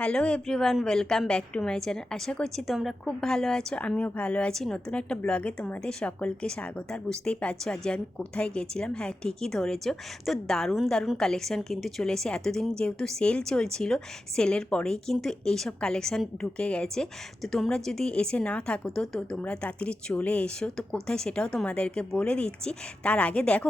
Hello everyone, welcome back to my channel. আশা করছি তোমরা খুব ভালো আছো, আমিও ভালো আছি। নতুন একটা ব্লগে তোমাদের সকলকে স্বাগত। আর বুঝতেই পারছ আজ আমি কোথায় গেছিলাম? হ্যাঁ ঠিকই ধরেছো। তো দারুণ দারুণ কালেকশান কিন্তু চলে এসে এতদিন যেহেতু সেল চলছিল সেলের পরেই কিন্তু এই সব কালেকশান ঢুকে গেছে। তো তোমরা যদি এসে না থাকো তো তো তোমরা তাড়াতাড়ি চলে এসো। তো কোথায় সেটাও তোমাদেরকে বলে দিচ্ছি। তার আগে দেখো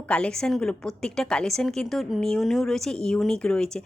কালেকশানগুলো প্রত্যেকটা কালেকশান কিন্তু নিউ নিউ রয়েছে ইউনিক রয়েছে।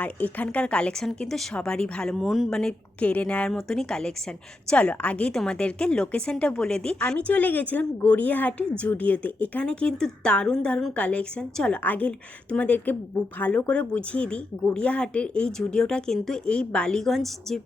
আর এখানকার কালেকশান কিন্তু সবারই ভালো। মন মানে কেড়ে নেওয়ার মতনই কালেকশান চলো, আগেই তোমাদেরকে লোকেশনটা বলে দিই। আমি চলে গেছিলাম গড়িয়াহাটে জুডিওতে। এখানে কিন্তু দারুণ দারুণ কালেকশান চলো, আগে তোমাদেরকে ভালো করে বুঝিয়ে দিই। গড়িয়াহাটের এই জুডিওটা কিন্তু এই বালিগঞ্জ যে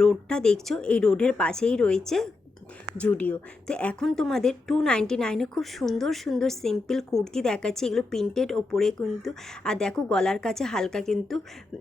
রোডটা দেখছ, এই রোডের পাশেই রয়েছে জুডিও। তো এখন তোমাদের টু নাইনটি নাইনে খুব সুন্দর সুন্দর সিম্পল কুর্তি দেখাচ্ছে। এগুলো প্রিন্টেড ওপরে কিন্তু, আর দেখো গলার কাছে হালকা কিন্তু,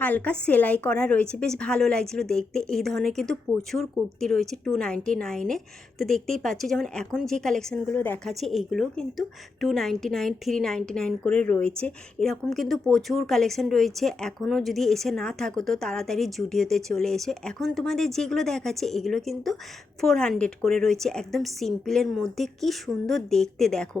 হালকা সেলাই করা রয়েছে। বেশ ভালো লাগছিল দেখতে। এই ধরনের কিন্তু প্রচুর কুর্তি রয়েছে টু নাইনটি নাইনে তো দেখতেই পাচ্ছ, যেমন এখন যে কালেকশানগুলো দেখাচ্ছে এইগুলোও কিন্তু two ninety nine three ninety nine করে রয়েছে। এরকম কিন্তু প্রচুর কালেকশান রয়েছে। এখনও যদি এসে না থাকো তো তাড়াতাড়ি জুডিওতে চলে এসো। এখন তোমাদের যেগুলো দেখাচ্ছে, এগুলো কিন্তু ফোর হান্ড্রেড করে রয়েছে। একদম সিম্পলের মধ্যে। কি সুন্দর দেখতে দেখো।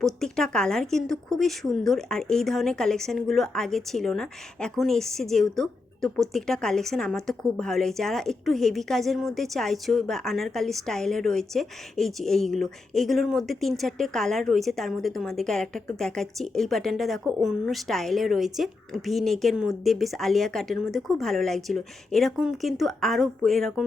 প্রত্যেকটা কালার কিন্তু খুবই সুন্দর। আর এই ধরনের কালেকশানগুলো আগে ছিল না। এখন এসছে যেহেতু, তো প্রত্যেকটা কালেকশান আমার তো খুব ভালো লাগছে। যারা একটু হেভি কাজের মধ্যে চাইছো বা আনারকালি স্টাইলে রয়েছে, এই এইগুলো। এইগুলোর মধ্যে তিন চারটে কালার রয়েছে, তার মধ্যে তোমাদেরকে আরেকটা দেখাচ্ছি। এই প্যাটার্নটা দেখো অন্য স্টাইলে রয়েছে। ভি নেকের মধ্যে, বেশ আলিয়া কাটের মধ্যে খুব ভালো লাগছিল। এরকম কিন্তু আরও এরকম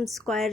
স্কোয়ার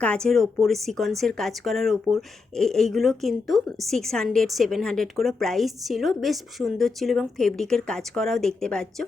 কাজের ওপর সিকোয়েন্সের কাজ করার ওপর এই এইগুলো কিন্তু সিক্স হান্ড্রেড সেভেন হান্ড্রেড করে প্রাইস ছিল, বেশ সুন্দর ছিল এবং ফেব্রিকের কাজ করাও দেখতে পাচ্ছ।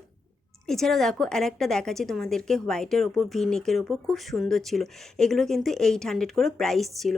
এছাড়াও দেখো আর একটা দেখাচ্ছি তোমাদেরকে, হোয়াইটের ওপর, ভি নেকের ওপর, খুব সুন্দর ছিল। এগুলো কিন্তু এইট হান্ড্রেড করে প্রাইস ছিল।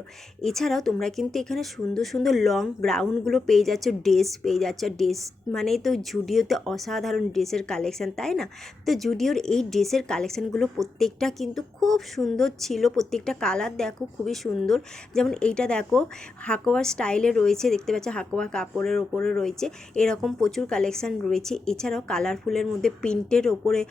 এছাড়াও তোমরা কিন্তু এখানে সুন্দর সুন্দর লং গ্রাউন্ডগুলো পেয়ে যাচ্ছ ড্রেস পেয়ে যাচ্ছ। ড্রেস মানে তো জুডিওতে অসাধারণ ড্রেসের কালেকশান তাই না? তো জুডিওর এই ড্রেসের কালেকশানগুলো প্রত্যেকটা কিন্তু খুব সুন্দর ছিল। প্রত্যেকটা কালার দেখো খুবই সুন্দর। যেমন এইটা দেখো হাকোয়া স্টাইলে রয়েছে, দেখতে পাচ্ছ হাকোয়া কাপড়ের ওপরে রয়েছে। এরকম প্রচুর কালেকশান রয়েছে। এছাড়াও কালারফুলের মধ্যে প্রিন্টের ওপরে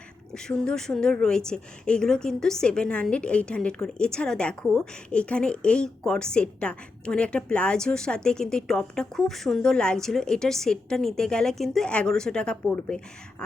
সুন্দর সুন্দর রয়েছে। এইগুলো কিন্তু সেভেন হান্ড্রেড এইট হান্ড্রেড করে। এছাড়াও দেখো, এখানে এই কট সেটটা মানে একটা প্লাজোর সাথে কিন্তু এই টপটা খুব সুন্দর লাগছিল। এটার সেটটা নিতে গেলে কিন্তু এগারোশো টাকা পড়বে।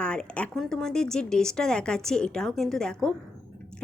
আর এখন তোমাদের যে ড্রেসটা দেখাচ্ছি, এটাও কিন্তু দেখো,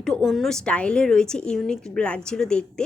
একটু অন্য স্টাইলে রয়েছে ইউনিক লাগছিল দেখতে।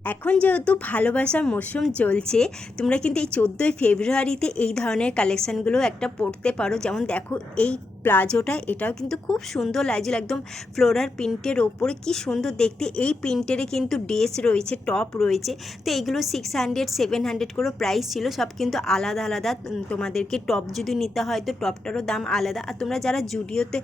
এখন যেহেতু ভালোবাসার মরশুম চলছে, তোমরা কিন্তু এই চোদ্দোই ফেব্রুয়ারিতে এই ধরনের কালেকশানগুলো একটা পড়তে পারো। যেমন দেখো, এই প্লাজোটা, এটাও কিন্তু খুব সুন্দর লাগছিল একদম ফ্লোরার প্রিন্টের ওপরে। কি সুন্দর দেখতে, এই প্রিন্টেরে কিন্তু ড্রেস রয়েছে, টপ রয়েছে। তো এইগুলো সিক্স হান্ড্রেড সেভেন হান্ড্রেড করে প্রাইস ছিল, সব কিন্তু আলাদা আলাদা। তোমাদেরকে টপ যদি নিতে হয় তো টপটারও দাম আলাদা। আর তোমরা যারা জুডিওতে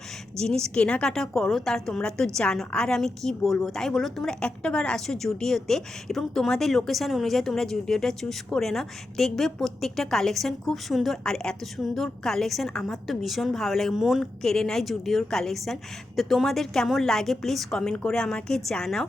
জিনিস কেনাকাটা করো তার তোমরা তো জানো। আর আমি কি বলব? তাই বলো, তোমরা একটাবার আসো জুডিওতে এবং তোমাদের লোকেশান অনুযায়ী তোমরা জুডিওটা চুজ করে নাও। দেখবে প্রত্যেকটা কালেকশান খুব সুন্দর। আর এত সুন্দর কালেকশান আমার তো ভীষণ ভালো লাগে। মন কেড়ে নেয় জুডিওর কালেকশান। তো তোমাদের কেমন লাগে প্লিজ কমেন্ট করে আমাকে জানাও।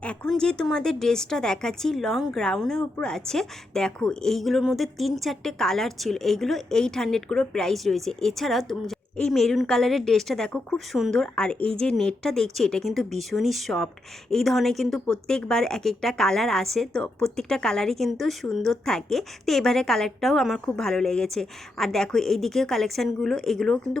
এখন যে তোমাদের ড্রেসটা দেখাচ্ছি লং গ্রাউনের উপর আছে। দেখো, এইগুলোর মধ্যে তিন চারটে কালার ছিল। এইগুলো এইট হান্ড্রেড করে প্রাইস রয়েছে। এছাড়াও তুমি এই মেরুন কালারের ড্রেসটা দেখো খুব সুন্দর আর এই যে নেটটা দেখছি এটা কিন্তু ভীষণই সফট এই ধরনের কিন্তু প্রত্যেকবার এক একটা কালার আসে, তো প্রত্যেকটা কালারই কিন্তু সুন্দর থাকে। তো এবারে কালারটাও আমার খুব ভালো লেগেছে। আর দেখো এইদিকে কালেকশানগুলো এগুলোও কিন্তু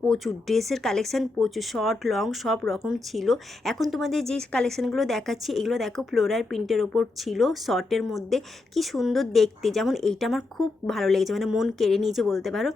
প্রচুর, ড্রেসের কালেকশান প্রচুর শর্ট লং সব রকম ছিল। এখন তোমাদের যে কালেকশানগুলো দেখাচ্ছি, এগুলো দেখো ফ্লোরার প্রিন্টের ওপর ছিল শর্টের মধ্যে। কি সুন্দর দেখতে, যেমন এইটা আমার খুব ভালো লেগেছে মানে মন কেড়ে নিয়েছে বলতে পারো।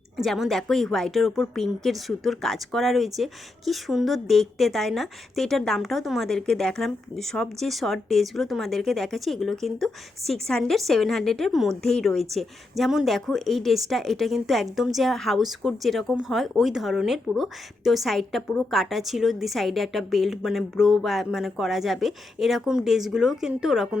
যেমন দেখো, এই হোয়াইটের ওপর পিঙ্কের সুতোর কাজ করা রয়েছে। কি সুন্দর দেখতে, তাই না? তো এটার দামটাও তোমাদেরকে দেখলাম। সব যে শর্ট ড্রেসগুলো তোমাদেরকে দেখাচ্ছি, এগুলো কিন্তু সিক্স হান্ড্রেড সেভেন হান্ড্রেডের মধ্যেই রয়েছে। যেমন দেখো, এই ড্রেসটা এটা কিন্তু একদম যে হাউস কোট যেরকম হয়, ওই ধরনের পুরো। তো সাইডটা পুরো কাটা ছিল, দি সাইডে একটা বেল্ট মানে ব্রো বা মানে করা যাবে। এরকম ড্রেসগুলোও কিন্তু ওরকম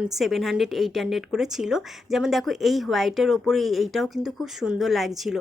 সেভেন হান্ড্রেড এইট হান্ড্রেড করে ছিল। যেমন দেখো, এই হোয়াইটের ওপরে, এইটাও কিন্তু খুব সুন্দর লাগছিল।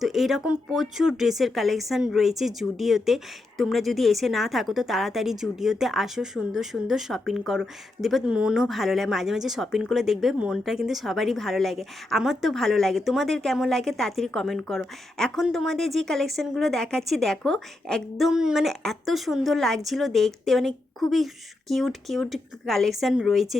তো এইরকম প্রচুর ড্রেসের কালেকশান রয়েছে জুডিওতে তোমরা যদি এসে না থাকো, তো তাড়াতাড়ি জুডিওতে আসো, সুন্দর সুন্দর শপিং করো। দেখবে মনও ভালো লাগে। মাঝে মাঝে শপিং করলে দেখবে মনটা কিন্তু সবারই ভালো লাগে। আমার তো ভালো লাগে। তোমাদের কেমন লাগে তাড়াতাড়ি কমেন্ট করো। এখন তোমাদের যে কালেকশানগুলো দেখাচ্ছি, দেখো, একদম মানে এত সুন্দর লাগছিল দেখতে। মানে খুবই কিউট কিউট কালেকশান রয়েছে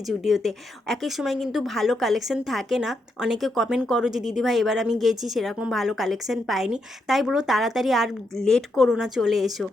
জুডিওতে। এক এক সময় কিন্তু ভালো কালেকশান থাকে না। অনেকে কমেন্ট করো যে দিদিভাই এবার আমি গেছি, সেরকম ভালো কালেকশান পাইনি। তাই বলো, তাড়াতাড়ি আর লেট করো না, চলে এসো।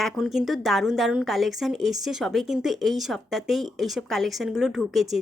এখন কিন্তু দারুণ দারুণ কালেকশান এসছে। সবে কিন্তু এই সপ্তাহতেই এইসব কালেকশানগুলো ঢুকেছে।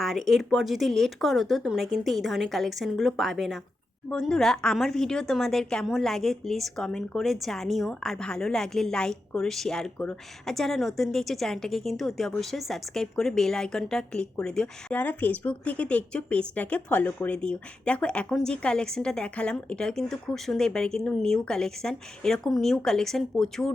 আর এরপর যদি লেট করো তো তোমরা কিন্তু এই ধরনের কালেকশানগুলো পাবে না। বন্ধুরা, আমার ভিডিও তোমাদের কেমন লাগে প্লিজ কমেন্ট করে জানিও। আর ভালো লাগলে লাইক করো শেয়ার করো। আর যারা নতুন দেখছ চ্যানেলটাকে কিন্তু অতি অবশ্যই সাবস্ক্রাইব করে বেল আইকনটা ক্লিক করে দিও। যারা ফেসবুক থেকে দেখছ পেজটাকে ফলো করে দিও। দেখো, এখন যে কালেকশানটা দেখালাম, এটাও কিন্তু খুব সুন্দর। এবারে কিন্তু নিউ কালেকশান এরকম নিউ কালেকশান প্রচুর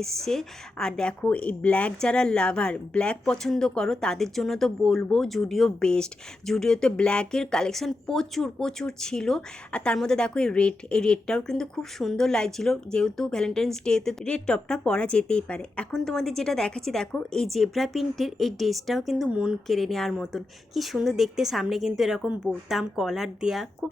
এসছে। আর দেখো, এই ব্ল্যাক যারা লাভার ব্ল্যাক পছন্দ করো, তাদের জন্য তো বলব জুডিও বেস্ট জুডিওতে ব্ল্যাকের কালেকশান প্রচুর প্রচুর ছিল। আর তার মধ্যে দেখো এই রেড এই রেডটাও কিন্তু খুব সুন্দর লাগছিল। যেহেতু ভ্যালেন্টাইন্স ডেতে রেড টপটা পরা যেতেই পারে। এখন তোমাদের যেটা দেখাচ্ছি, দেখো এই জেব্রা প্রিন্টের এই ড্রেসটাও কিন্তু মন কেড়ে নেওয়ার মতন। কি সুন্দর দেখতে, সামনে কিন্তু এরকম বোতাম কলার দেয়া, খুব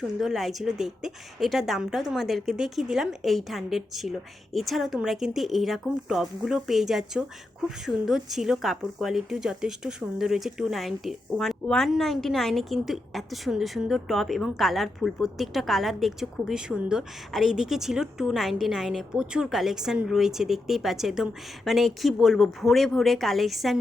সুন্দর লাগছিল দেখতে। এটার দামটাও তোমাদেরকে দেখিয়ে দিলাম এইট হান্ড্রেড ছিল। এছাড়াও তোমরা কিন্তু এইরকম টপগুলো পেয়ে যাচ্ছ। খুব সুন্দর ছিল, কাপড় কোয়ালিটিও যথেষ্ট সুন্দর রয়েছে two ninety one one ninety নাইনে কিন্তু এত সুন্দর সুন্দর টপ এবং কালারফুল প্রত্যেকটা কালার দেখছ খুবই সুন্দর। আর এইদিকে ছিল টু নাইনটি নাইনে, প্রচুর কালেকশান রয়েছে, দেখতেই পাচ্ছ একদম মানে কি বলব, ভোরে ভোরে কালেকশান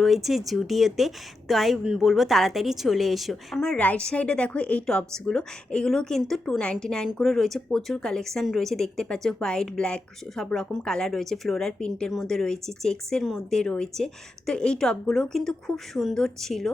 রয়েছে জুডিওতে, তাই বলব তাড়াতাড়ি চলে এসো। আমার রাইট সাইডে দেখো এই টপসগুলো, এগুলো কিন্তু টু নাইনটি নাইন করে রয়েছে, প্রচুর কালেকশান রয়েছে, দেখতে পাচ্ছ হোয়াইট, ব্ল্যাক, সব রকম কালার রয়েছে ফ্লোরার প্রিন্টের মধ্যে রয়েছে, চেক্সের মধ্যে রয়েছে। তো এই টপগুলোও কিন্তু খুব সুন্দর ছিল।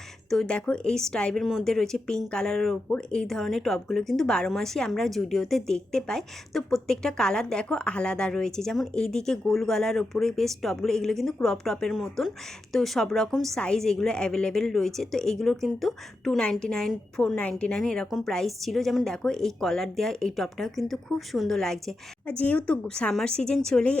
তো দেখো এই স্ট্রাইবের মধ্যে রয়েছে পিঙ্ক কালারের ওপর এই ধরনের টপগুলো কিন্তু বারো মাসই আমরা জুডিওতে দেখতে পাই। তো প্রত্যেকটা কালার দেখো আলাদা রয়েছে। যেমন এই দিকে গোল গলার ওপরে বেশ টপগুলো এগুলো কিন্তু ক্রপ টপের মতন। তো সব রকম সাইজ এগুলো অ্যাভেলেবেল রয়েছে। তো এগুলো কিন্তু two ninety nine four ninety nine এরকম প্রাইস ছিল। যেমন দেখো এই কলার দেওয়া, এই টপটাও কিন্তু খুব সুন্দর লাগছে। যেহেতু সামার সিজন চলেই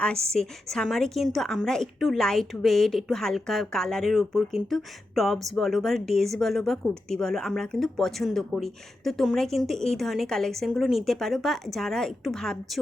আসছে সামারে কিন্তু আমরা একটু লাইট ওয়েট একটু হালকা কালারের ওপর কিন্তু টপস বলো বা ড্রেস বলো বা কুর্তি বলো আমরা কিন্তু পছন্দ করি। তো তোমরা কিন্তু এই ধরনের কালেকশানগুলো নিতে পারো বা যারা একটু ভাবছ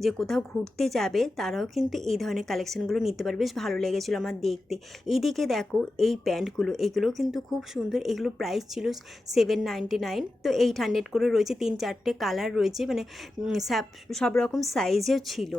যে কোথাও ঘুরতে যাবে, তারাও কিন্তু এই ধরনের কালেকশানগুলো নিতে পারবে বেশ ভালো লেগেছিলো আমার দেখতে। এইদিকে দেখো এই প্যান্টগুলো এগুলো কিন্তু খুব সুন্দর, এগুলো প্রাইস ছিল সেভেন নাইনটি নাইন তো এইট হান্ড্রেড করে রয়েছে, তিন চারটে কালার রয়েছে মানে সব- রকম সাইজেও ছিল।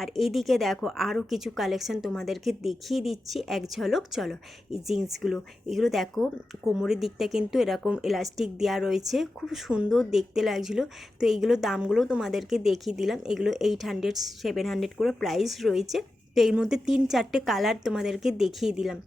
আর এইদিকে দেখো আরও কিছু কালেকশান তোমাদেরকে দেখিয়ে দিচ্ছি। এক ঝলক, চলো। এই জিন্সগুলো, এগুলো দেখো, কোমরের দিকটা কিন্তু এরকম এলাস্টিক দেওয়া রয়েছে। খুব সুন্দর দেখতে লাগছিল। তো এইগুলো দামগুলো তোমাদেরকে দেখিয়ে দিলাম। এগুলো এইট হান্ড্রেড সেভেন হান্ড্রেড করে প্রাইস রয়েছে। তো এর মধ্যে তিন চারটে কালার তোমাদেরকে দেখিয়ে দিলাম।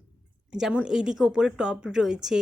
যেমন এইদিকে ওপরে টপ রয়েছে,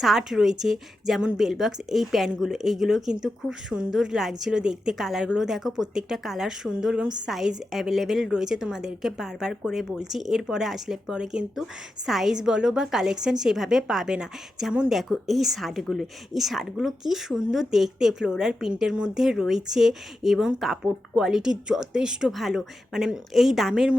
শার্ট রয়েছে, যেমন বেলবক্স এই প্যান্টগুলো এইগুলো কিন্তু খুব সুন্দর লাগছিল দেখতে। কালারগুলো দেখো, প্রত্যেকটা কালার সুন্দর এবং সাইজ অ্যাভেলেবেল রয়েছে তোমাদেরকে বারবার করে বলছি। এরপরে আসলে পরে কিন্তু সাইজ বলো বা কালেকশন সেভাবে পাবে না। যেমন দেখো, এই শার্টগুলো এই শার্টগুলো কি সুন্দর দেখতে। ফ্লোরার প্রিন্টের মধ্যে রয়েছে এবং কাপড় কোয়ালিটি যথেষ্ট ভালো। মানে এই দামের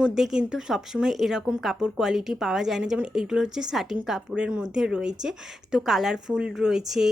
মধ্যে কিন্তু সবসময় এরকম কাপড় কোয়ালিটি পাওয়া যায় না। যেমন এইগুলো হচ্ছে শার্টিং কাপড়ের মধ্যে রয়েছে। তো কালারফুল রয়েছে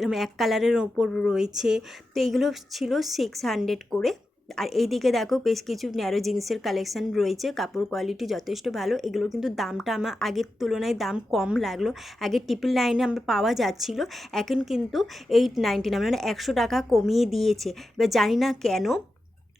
এরম এক কালারের ওপর রয়েছে। তো এইগুলো ছিল সিক্স হান্ড্রেড করে। আর এইদিকে দেখো বেশ কিছু ন্যারো জিন্সের কালেকশান রয়েছে। কাপড় কোয়ালিটি যথেষ্ট ভালো। এগুলো কিন্তু দামটা আমার আগের তুলনায় দাম কম লাগল। আগে ট্রিপল নাইনে আমরা পাওয়া যাচ্ছিল। এখন কিন্তু এইট নাইনটি নাইন মানে একশো টাকা কমিয়ে দিয়েছে। এবার জানি না কেন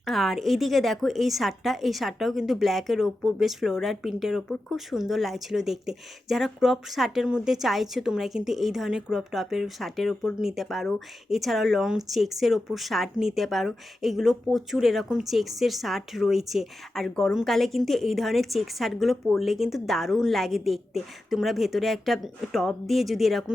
আর এইদিকে দেখো এই শার্টটা, এই শার্টটাও কিন্তু ব্ল্যাকের ওপর, বেশ ফ্লোরার প্রিন্টের ওপর খুব সুন্দর লাগছিল দেখতে। যারা ক্রপ শার্টের মধ্যে চাইছো তোমরা কিন্তু এই ধরনের ক্রপ টপের শার্টের ওপর নিতে পারো। এছাড়াও লং চেক্সের ওপর শার্ট নিতে পারো। এগুলো প্রচুর এরকম চেক্সের শার্ট রয়েছে। আর গরমকালে কিন্তু এই ধরনের চেক শার্টগুলো পরলে কিন্তু দারুণ লাগে দেখতে। তোমরা ভেতরে একটা টপ দিয়ে যদি এরকম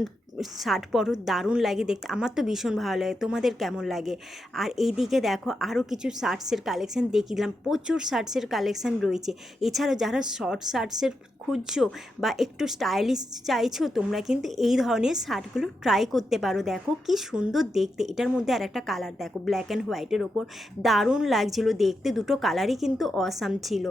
শার্ট পরো, দারুণ লাগে দেখতে। আমার তো ভীষণ ভালো লাগে। তোমাদের কেমন লাগে? আর এইদিকে দেখো আরও কিছু শার্টসের কালেকশান দেখিয়ে দিলাম প্রচুর শার্টসের কালেকশান রয়েছে। এছাড়াও যারা শর্ট শার্টসের খুঁজছো বা একটু স্টাইলিশ চাইছো, তোমরা কিন্তু এই ধরনের শার্টগুলো ট্রাই করতে পারো। দেখো, কি সুন্দর দেখতে। এটার মধ্যে আর একটা কালার দেখো ব্ল্যাক অ্যান্ড হোয়াইটের ওপর। দারুণ লাগছিল দেখতে। দুটো কালারই কিন্তু অসাম ছিল।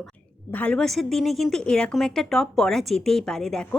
ভালোবাসার দিনে কিন্তু এরকম একটা টপ পরা যেতেই পারে, দেখো।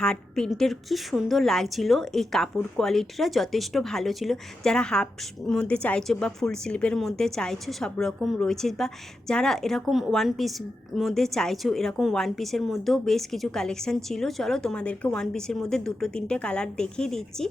হার্ট প্রিন্টের কি সুন্দর লাগছিল, এই কাপড় কোয়ালিটিটা যথেষ্ট ভালো ছিল। যারা হাফ মধ্যে চাইছো বা ফুল স্লিপের মধ্যে চাইছো, সব রকম রয়েছে বা যারা এরকম ওয়ান পিস মধ্যে চাইছো, এরকম ওয়ান পিসের মধ্যেও বেশ কিছু কালেকশান ছিল। চলো তোমাদেরকে ওয়ান পিসের মধ্যে দুটো, তিনটে কালার দেখিয়ে দিচ্ছি।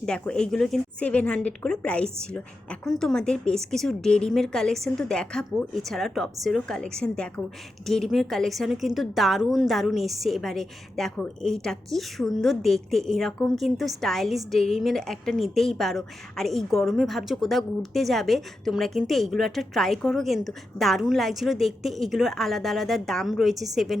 দেখো, এইগুলো কিন্তু সেভেন হান্ড্রেড করে প্রাইস ছিল। এখন তোমাদের বেশ কিছু ডেরিমের কালেকশান তো দেখাবো, এছাড়া টপসেরও কালেকশান দেখাবো। ডেরিমের কালেকশানও কিন্তু দারুণ দারুণ এসছে এবারে। দেখো, এইটা কি সুন্দর দেখতে। এরকম কিন্তু স্টাইলিশ ডেরিমের একটা নিতেই পারো। আর এই গরমে ভাবছ কোথাও ঘুরতে যাবে? তোমরা কিন্তু এইগুলো একটা ট্রাই করো কিন্তু। দারুণ লাগছিল দেখতে। এগুলোর আলাদা আলাদা দাম রয়েছে সেভেন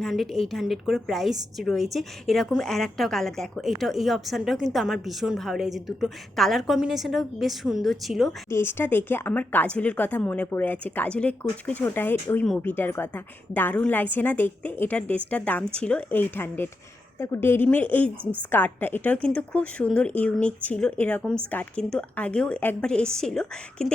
হান্ড্রেড এইট হান্ড্রেড করে প্রাইস রয়েছে। এরকম আর একটাও কালার দেখো। এটা, এই অপশানটাও কিন্তু আমার ভীষণ ভালো লেগেছে। দুটো কালার কম্বিনেশনটাও বেশ সুন্দর ছিল। ড্রেসটা দেখে আমার কাজলের কথা মনে পড়ে যাচ্ছে। কাজলের কুচকুচ ওটায় ওই মুভিটার কথা। দারুণ লাগছে না দেখতে। এটার ড্রেসটার দাম ছিল এইট হান্ড্রেড দেখো ডেরিমের এই স্কার্টটা, এটাও কিন্তু খুব সুন্দর ইউনিক ছিল। এরকম স্কার্ট কিন্তু আগেও একবার এসেছিল, কিন্তু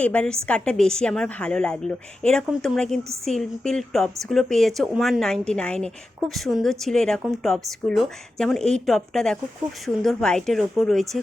এবারের স্কার্টটা বেশি আমার ভালো লাগল। এরকম তোমরা কিন্তু সিম্পল টপসগুলো পেয়ে যাচ্ছ ওয়ান নাইনটি নাইনে খুব সুন্দর ছিল এরকম টপসগুলো। যেমন এই টপটা দেখো, খুব সুন্দর হোয়াইটের ওপর রয়েছে।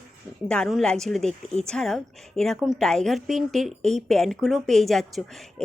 দারুণ লাগছিল দেখতে। এছাড়াও এরকম টাইগার প্রিন্টের এই প্যান্টগুলো পেয়ে যাচ্ছ।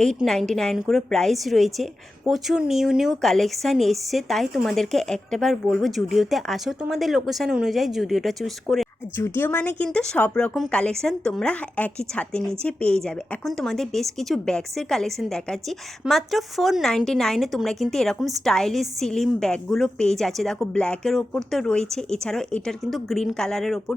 এইট নাইনটি নাইন করে প্রাইস রয়েছে। প্রচুর নিউ নিউ কালেকশান এসছে। তাই তোমাদেরকে একটাবার বলব জুডিওতে আসো। তোমাদের লোকেশান অনুযায়ী জুডিওটা চুজ করে জুডিও মানে কিন্তু সব রকম কালেকশান তোমরা একই ছাতের নিচে পেয়ে যাবে। এখন তোমাদের বেশ কিছু ব্যাগসের কালেকশান দেখাচ্ছি। মাত্র ফোর নাইনটি নাইনে তোমরা কিন্তু এরকম স্টাইলিশ সিলিম ব্যাগগুলো পেয়ে যাচ্ছে। দেখো ব্ল্যাকের ওপর তো রয়েছে, এছাড়াও এটার কিন্তু গ্রিন কালারের ওপর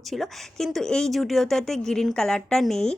ছিল। কিন্তু এই জুডিওটাতে গ্রিন কালারটা নেই।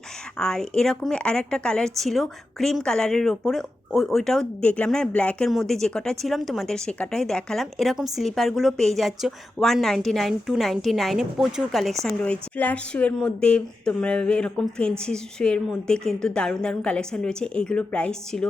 আর এরকমই আর একটা কালার ছিল ক্রিম কালারের ওপরে। ওই, ওইটাও দেখলাম না, ব্ল্যাকের মধ্যে যে কটা ছিলাম তোমাদের সে কটাই দেখালাম। এরকম স্লিপারগুলো পেয়ে যাচ্ছ ওয়ান নাইনটি নাইন টু নাইনে প্রচুর কালেকশান রয়েছে। ফ্ল্যাট শুয়ের মধ্যে তোমরা এরকম ফেন্সি শুয়ের মধ্যে কিন্তু দারুণ দারুণ কালেকশান রয়েছে। এইগুলো প্রাইস ছিল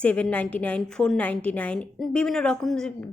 seven ninety nine four nine বিভিন্ন রকম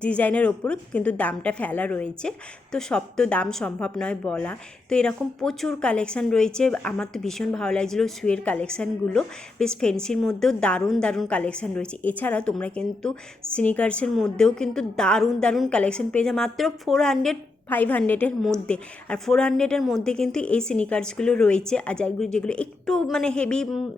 ডিজাইনের ওপর কিন্তু দামটা ফেলা রয়েছে। তো সব তো দাম সম্ভব নয় বলা। তো এরকম প্রচুর কালেকশান রয়েছে। আমার তো ভীষণ ভালো লাগছিল শুয়ের কালেকশানগুলো বেশ ফেন্সির মধ্যেও দারুণ দারুণ কালেকশান রয়েছে। এছাড়া তোমরা কিন্তু স্নিকার্সের মধ্যেও কিন্তু দারুণ দারুণ কালেকশান পেয়ে যাও মাত্র ফোর হান্ড্রেড ফাইভ হান্ড্রেডের মধ্যে। আর ফোর হান্ড্রেডের মধ্যে কিন্তু এই স্নিকার্সগুলো রয়েছে। আর যেগুলো যেগুলো একটু মানে হেভি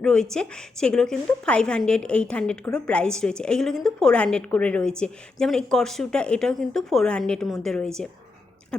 রয়েছে, সেগুলো কিন্তু ফাইভ হান্ড্রেড এইট হান্ড্রেড করে প্রাইস রয়েছে। এগুলো কিন্তু ফোর হান্ড্রেড করে রয়েছে। যেমন এই করশুটা এটাও কিন্তু ফোর হান্ড্রেডের মধ্যে রয়েছে।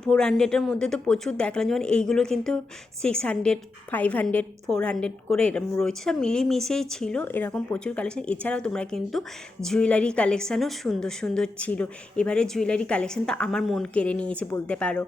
ফোর হান্ড্রেডের মধ্যে তো প্রচুর দেখলাম, যেমন এইগুলো কিন্তু six hundred five hundred four hundred করে এরকম রয়েছে, সব মিলিয়ে মিশিয়েই ছিল, এরকম প্রচুর কালেকশন এছাড়াও তোমরা কিন্তু জুয়েলারি কালেকশানও সুন্দর সুন্দর ছিল। এবারে জুয়েলারি কালেকশান তো আমার মন কেড়ে নিয়েছে বলতে পারো।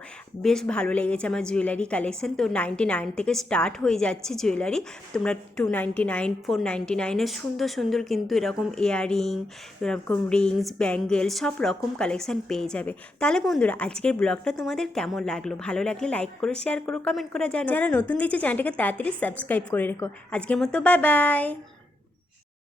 বেশ ভালো লেগেছে আমার জুয়েলারি কালেকশান তো নাইনটি নাইন থেকে স্টার্ট হয়ে যাচ্ছে জুয়েলারি তোমরা two ninety nine four ninety নাইনের সুন্দর সুন্দর কিন্তু এরকম ইয়াররিং এরকম রিংস ব্যাঙ্গেল সব রকম কালেকশান পেয়ে যাবে। তাহলে বন্ধুরা, আজকের ব্লগটা তোমাদের কেমন লাগল? ভালো লাগলে লাইক করো শেয়ার করো কমেন্ট করে, জানো। যারা নতুন দিচ্ছে চ্যানেলটাকে তাড়াতাড়ি সাবস্ক্রাইব করে রেখো। আজকের মতো বাই বাই